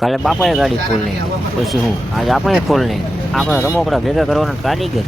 કાલે બાપાએ ગાડી ખોલ નહીં પછી હું? આજે આપણે ખોલ નહીં આપણે રમકડા ભેગા કરવાના કારીગર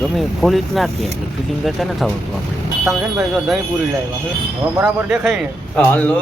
ગમે ખોલી જ નાખીએ ફિટિંગ કરતા નથી આવતું આપણે. તમે છે ને ભાઈ જો દહીં પૂરી લાવ્યા હવે બરાબર દેખાય ને? હાલો.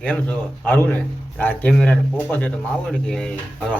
કેમ છો? સારું ને? આ કેમેરા ફોકસ છે તો આવડે કે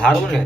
સારું ને?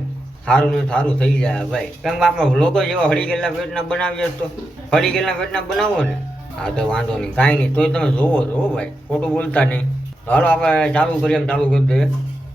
સારું ને સારું થઈ જાય ભાઈ. કેમ આપણે લોકો જેવા હળી ગયેલા પેટના બનાવીએ તો? હળી ગયેલા પેટના બનાવો ને? હા તો વાંધો નહીં. કાંઈ નહીં. તોય તમે જોવો છો હો ભાઈ. ખોટું બોલતા નહીં. ચાલો આપણે ચાલુ કરીએ એમ ચાલુ કરી દઈએ.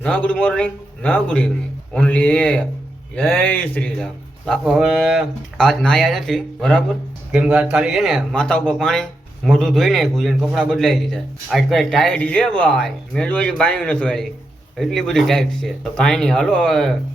ન ગુડ મોર્નિંગ, ન ગુડ ઇવનિંગ. ઓનલી જય શ્રી રામ તો હવે આજ નાયા નથી, બરાબર? કેમ કે આજ ખાલી છે ને, માથા ઉપર પાણી, મોઢું ધોઈ નાખ્યું છે કપડાં બદલાઈ લીધા. આજ કઈ ટાઈટ છે ભાઈ? મેં જોઈ બાયું નથી વાળી. એટલી બધી ટાઈટ છે. તો કાંઈ નહીં, હાલો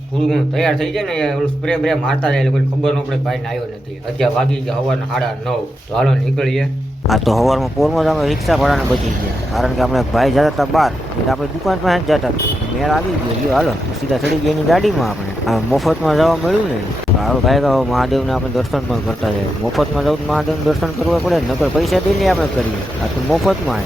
થોડું ઘણું તૈયાર થઈ જાય ને ઓલું સ્પ્રે બ્રે મારતા જાય કોઈ ખબર ન પડે ભાઈ આવ્યો નથી. અત્યારે વાગી ગયા હવાના સાડા નવ. તો હાલો, નીકળીએ. આ તો સવારમાં પોરમાં જ અમે રિક્ષા ભાડાને બચી ગયા. કારણ કે આપણે ભાઈ જતા હતા બહાર. એટલે આપણે દુકાન પાસે જ જતા મેળ આવી ગયો. લ્યો, હાલો. સીધા ચડી ગયા એની ગાડીમાં આપણે. આ મફતમાં જવા મળ્યું ને. સારું ભાઈ, કહો, મહાદેવને આપણે દર્શન પણ કરતા જાય મફતમાં જવું મહાદેવનું દર્શન કરવા પડે નકર પૈસા દઈને આપણે કરીએ. આ તો મફતમાં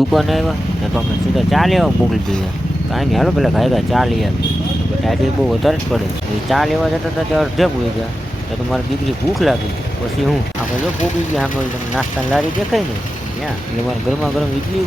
દુકાન આવ્યા ને તો આપણે સીધા ચા લેવા મોકલી દઈએ કાંઈ નહીં, હાલો, પેલા ગાયકા ચા લઈ આવી ટાઈટ બહુ વધારે જ પડે. એ ચા લેવા જતા હતા તે અડધે ભૂલી ગયા. તો તમારી દીકરી ભૂખ લાગી. પછી હું આપણે જો પોગી ગયા આમાં તમે નાસ્તા લારી દેખાય ને. ત્યાં એટલે મારે ગરમા ગરમ ઇડલી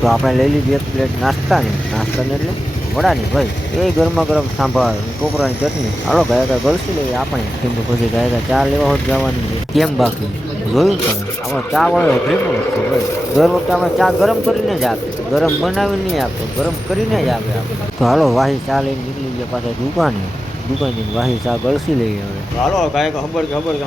તો આપણે લઈ લીધી એક પ્લેટ નાસ્તાની નાસ્તાની એટલે વડાની ભાઈ. એ ગરમા ગરમ સાંભાર કોપરાની ચટણી. હાલો ગાયકા ગળસી લઈએ આપણે. કેમ કે પછી ગાયકા ચા લેવા હોત જવાની છે. કેમ બાકી? જોયું તમે? આપણે ચા વાળો ડ્રીમ છે ભાઈ. દર વખતે આપણે ચા ગરમ કરીને જ આપે ગરમ બનાવીને નહીં આપે ગરમ કરીને જ આપે આપણે. તો હાલો વાહી ચા લઈને નીકળી ગયા પાછા દુકાને. દુકાન જઈને વાહી ચા ગળસી લઈએ હવે. હાલો કાંઈ ખબર કે ખબર કે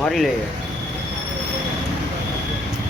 મારી લઈએ.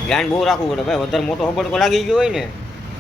ધ્યાન બહુ રાખવું પડે. ભાઈ વધારે મોટો હબડકો લાગી ગયો હોય ને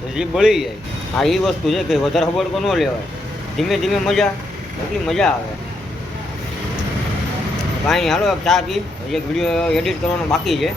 તો જીભ બળી જાય. આ એ વસ્તુ છે કે વધારે હબડકો ન લેવાય. ધીમે ધીમે મજા એટલી મજા આવે. કાંઈ હાલો એક ચા પી. એક વીડિયો એડિટ કરવાનો બાકી છે.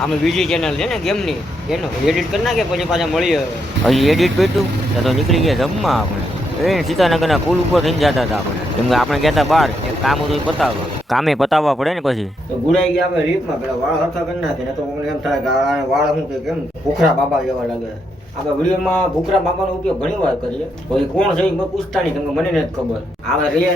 આમાં બીજી ચેનલ છે ને ગેમની. એનો એડિટ કરી નાખે પછી પાછા મળીએ હજી એડિટ કર્યું તો નીકળી ગયા જમવા આપણે. એ, સીતાનગરના પુલ ઉપર થઈને જતા હતા આપણે. કેમ કે આપણે ગયા બહાર, એક કામ હતું એ પતાવવા. કામે પતાવવા પડે ને પછી. તો ગુડાઈ ગયા આપણે રીપમાં પેલા વાળ હરખા કરી નાખે ને તો એમ થાય કે વાળ શું કે, કેમ? ભૂખરા બાબા જેવા લાગે. આપણે વિડીયોમાં ભૂખરા બાબાનો ઉપયોગ ઘણી વાર કરીએ. કોઈ કોણ છે એ પૂછતા નહીં, કેમ મને નથી ખબર. આપણે રે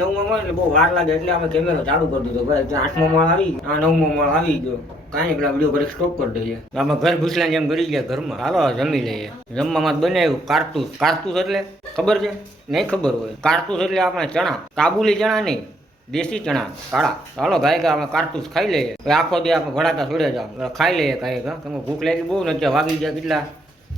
નવમાં મળે એટલે બહુ વાર લાગે, એટલે આપણે કેમેરો ચાલુ કરી દીધો. ભાઈ આઠમો માળ આવી આ નવમો માળ આવી ગયો. કાંઈ પેલા વીડિયો ઘરે સ્ટોપ કરી દઈએ. આપણે ઘર ઘૂસલા જેમ કરી ગયા ઘરમાં. હાલો જમી લઈએ. જમવામાં બનાવ્યું કારતૂસ. કારતૂસ એટલે ખબર છે? નહીં ખબર હોય. કારતૂસ એટલે આપણે ચણા. કાબુલી ચણા નહીં, દેશી ચણા. કાળા. ચાલો ગાય કે આપણે કારતૂસ ખાઈ લઈએ. આખો દે આપણે ભડાકા છોડે જાવ ખાઈ લઈએ કાંઈ કે ભૂખ લાગી બહુ નથી વાગી ગયા કેટલા?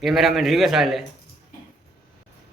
કેમેરામેન રિવેસ આલે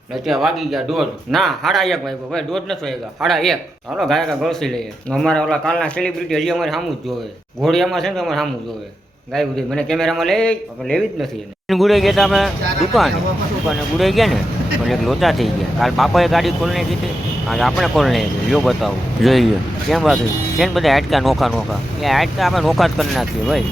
અત્યારે વાગી ગયા દોઢ. ના, સાડા એક વાગ્યો ભાઈ, દોઢ નથી વાગ્યા, સાડા એક. ચાલો ગાયકા ગળસી લઈએ. અમારે ઓલા કાલના સેલિબ્રિટી હજી અમારે સામું જ જોવે. ઘોડિયામાં છે ને અમારે સામું જોવે. ગાય બધી મને કેમેરામાં લઈ આપણે લેવી જ નથી એને. ગુડે ગયા અમે દુકાન. દુકાને ગુડે ગયા ને એટલે એક લોચા થઈ ગયા. કાલ બાપાએ ગાડી ખોલને કીધી આજે આપણે ખોલને લ્યો બતાવું. જોઈએ કેમ બાકી છે? ને બધા હાટકા નોખા નોખા. એ હાટકા આપણે નોખા જ કરી નાખીએ ભાઈ.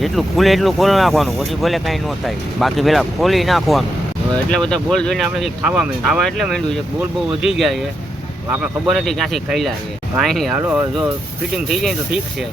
જેટલું ખુલે એટલું ખોલી નાખવાનું. પછી ભલે કાંઈ ન થાય. બાકી પેલા ખોલી નાખવાનું. એટલા બધા બોલ જોઈને આપણે કંઈક ખાવા માંડ્યું. ખાવા એટલે માંડ્યું છે. બોલ બહુ વધી ગયા છે. આપણે ખબર નથી ક્યાંથી ખાઈ છે. કાંઈ નહીં. હાલો જો ફિટિંગ થઈ જાય તો ઠીક છે.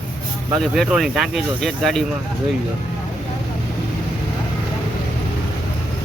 બાકી પેટ્રોલની ટાંકી જો જ ગાડીમાં, જોઈ લો.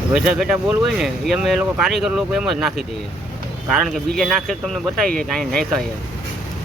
વધારે ઘટા બોલ હોય ને એ અમે એ લોકો કારીગર લોકો એમ જ નાખી દઈએ. કારણ કે બીજે નાખે તમને બતાવી જાય કે નાખ્યા નાખાય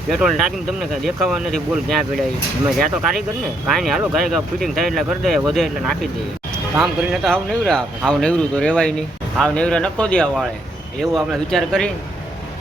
પેટ્રોલ ટાંકીને તમને કાંઈ દેખાવા નથી, બોલ ક્યાં પીડાય અમે જ્યાં તો કારીગર ને, કાંઈ નહીં, હાલો કાંઈ ફિટિંગ થાય એટલે કરી દઈએ, વધે એટલે નાખી દઈએ. કામ કરીને તો હાવ નેવરા હાવ નેવરું તો રહેવાય નહીં. હાવ નેવરા નખો દેવા વાળે. એવું આપણે વિચાર કરી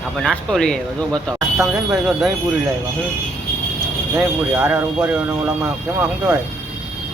આપણે નાસ્તો લઈએ જો બતાવો. નાસ્તામાં છે ને ભાઈ જો દહીં પૂરી લાવ્યા હું દહીં પૂરી હારે ઊભો રહ્યો અને ઓલામાં કેમાં શું કહેવાય?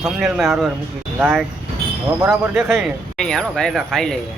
થંબનેલમાં હારો હારે મૂકી લાઈટ હવે બરાબર દેખાય ને? નહીં, હાલો ગાયકા ખાઈ લઈએ.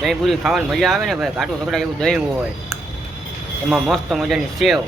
દહીં પૂરી ખાવાની મજા આવે ને, ભાઈ, ઘાટું સકડા એવું દહીં હોય. એમાં મસ્ત મજાની સેવ.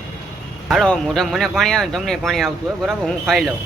હાલો મોઢા મને પાણી આવે તમને પાણી આવતું હોય, બરાબર, હું ખાઈ લઉં.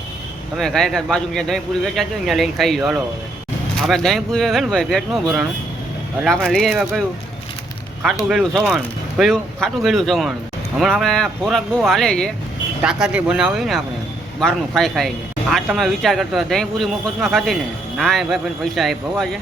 તમે ગાયકા બાજુ જ્યાં દહીં પૂરી વેચાતી હોય ત્યાં લઈને ખાઈ લો હાલો, હવે. આપણે દહીં પૂરી છે ને, ભાઈ, પેટ ન ભરાણું એટલે આપણે લઈ આવ્યા કયું? ખાટું ગળ્યું સવાણું કયું? ખાટું ગળ્યું સવાણું હમણાં આપણે ખોરાક બહુ હાલે છે. તાકાતે બનાવી ને આપણે. બહારનું ખાઈ ખાઈને આ તમે વિચાર કરતો દહીં પૂરી મફતમાં ખાધી ને? ના એ ભાઈ પૈસા એ ભવા છે.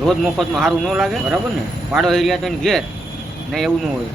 રોજ મફતમાં સારું ન લાગે. બરાબર ને? પાડો એરિયા તો એને ઘેર. નહીં એવું ન હોય.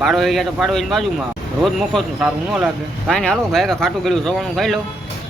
પાડો એરિયા તો પાડો એની બાજુમાં. રોજ મફતનું સારું ન લાગે. કાંઈ ને હાલો ગાય ખાટું ગળ્યું સવારનું ખાઈ લો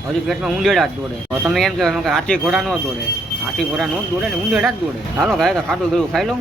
હજી પેટમાં ઉંદેડા જ દોડે. તમે એમ કહેવાય કે હાથી ઘોડા ન દોડે. હાથી ઘોડા ન દોડે ને ઉંદેડા જ દોડે. હાલો ગાય કે ખાટું ગળ્યું ખાઈ લો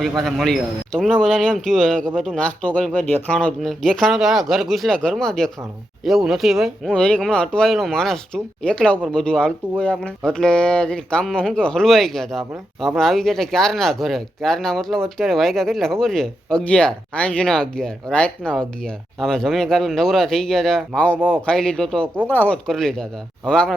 પછી પાછા મળી આવે. તમને બધાને એમ થયું હે કે ભાઈ તું નાસ્તો કરી ભાઈ દેખાણો જ નહીં. દેખાણો તો આ ઘર ઘૂસલા ઘરમાં દેખાણો. એવું નથી ભાઈ. હું જરીક હમણાં અટવાયેલો માણસ છું. એકલા ઉપર બધું આવતું હોય આપણે. એટલે જરીક કામમાં શું કે હલવાઈ ગયા હતા આપણે. આપણે આવી ગયા હતા ક્યારના ઘરે? ક્યારના મતલબ અત્યારે વાગ્યા કેટલા ખબર છે? અગિયાર. સાંજના અગિયાર. રાતના અગિયાર. આપણે જમી કાઢી નવરા થઈ ગયા હતા. માવો બાવો ખાઈ લીધો તો કોકડા હોત કરી લીધા હતા. હવે આપણે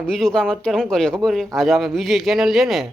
બીજું કામ અત્યારે શું કરીએ ખબર છે? આજે આપણે બીજી ચેનલ છે ને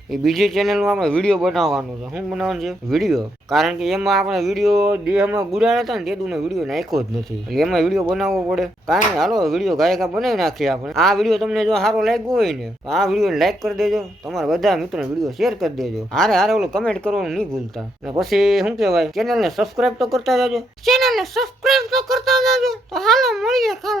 એ બીજી ચેનલમાં આપણે વીડિયો બનાવવાનો છે. શું બનાવવાનું છે? વીડિયો કારણ કે એમાં આપણે વીડિયો દેહમાં ગુડા હતા ને તેદુને વીડિયો નાખ્યો જ નથી. એમાં વીડિયો બનાવવો પડે. કાંઈ હાલો વીડિયો ગાયકા બનાવી નાખીએ આપણે. આ વીડિયો તમને જો સારો લાગ્યો હોય ને આ વીડિયો લાઈક કરી દેજો. તમારા બધા મિત્રોને વીડિયો શેર કરી દેજો. હારે હારે ઓલું કમેન્ટ કરવાનું નહીં ભૂલતા. ને પછી શું કહેવાય? ચેનલને સબસ્ક્રાઇબ તો કરતા જજો. ચેનલને સબસ્ક્રાઇબ તો કરતા જજો. તો હાલો, મળીએ કાલ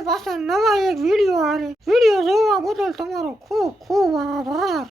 પાછા નવા એક વીડિયો હારે. વીડિયો જોવા બદલ તમારો ખૂબ ખૂબ આભાર.